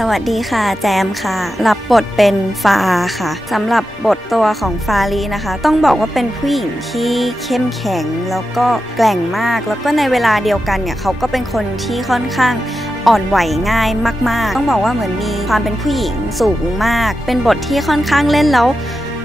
สวัสดีค่ะ แจมค่ะ รับบทเป็นฟาค่ะสำหรับบทตัวของฟาลีนะคะ ต้องบอกว่าเป็นผู้หญิงที่เข้มแข็งแล้วก็แกร่งมาก แล้วก็ในเวลาเดียวกันเนี่ยเขาก็เป็นคนที่ค่อนข้างอ่อนไหวง่ายมาก ๆ ต้องบอกว่าเหมือนมีความเป็นผู้หญิงสูงมาก เป็นบทที่ค่อนข้างเล่นแล้ว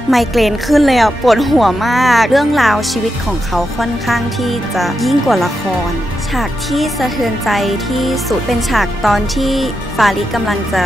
ไมเกรนขึ้นเลยอะปวดหัวมาก เรื่องราวชีวิตของเขาค่อนข้างที่จะยิ่งกว่าละคร ฉากที่สะเทือนใจที่สุดเป็นฉากตอนที่ฟาริกำลังจะ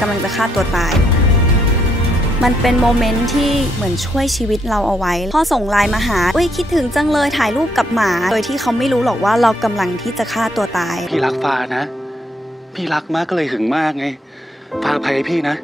กำลังจะฆ่าตัวตายมันเป็นโมเมนต์ที่เหมือนช่วยชีวิตเราเอาไว้ พ่อส่งไลน์มาหาเอ้ยคิดถึงจังเลยถ่ายรูปกับหมา โดยที่เขาไม่รู้หรอกว่าเรากำลังที่จะฆ่าตัวตาย พี่รักฟ้านะ พี่รักมากก็เลยหึงมากไงฟ้าภัยพี่นะ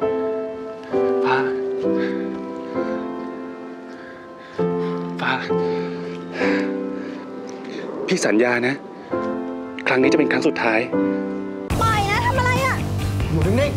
พี่สัญญานะ ครั้งนี้จะเป็นครั้งสุดท้าย ปล่อยนะทำอะไรอะอยู่นิ่ง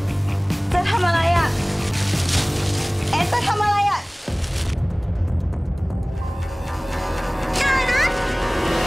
จะทำอะไรอะ เอสจะทำอะไรอะ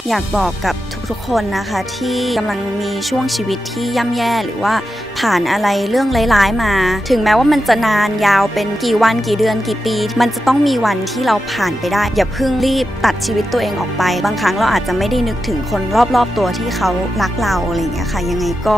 อยากบอกกับ ทุกๆคนนะคะที่กำลังมีช่วงชีวิตที่ย่ำแย่หรือว่าผ่านอะไรเรื่องร้ายๆมา ถึงแม้ว่ามันจะนานยาวเป็นกี่วันกี่เดือนกี่ปี มันจะต้องมีวันที่เราผ่านไปได้ อย่าเพิ่งรีบตัดชีวิตตัวเองออกไป บางครั้งเราอาจจะไม่ได้นึกถึงคนรอบๆตัวที่เขารักเราอะไรอย่างเงี้ยค่ะ ยังไงก็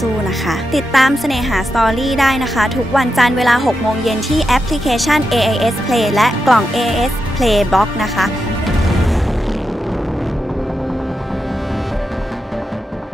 สู้ๆนะคะ ติดตามเสน่หาสตอรี่ได้นะคะ ทุกวันจันทร์เวลา 6 โมงเย็นที่แอปพลิเคชัน AIS Play และกล่อง AIS Play Box นะคะ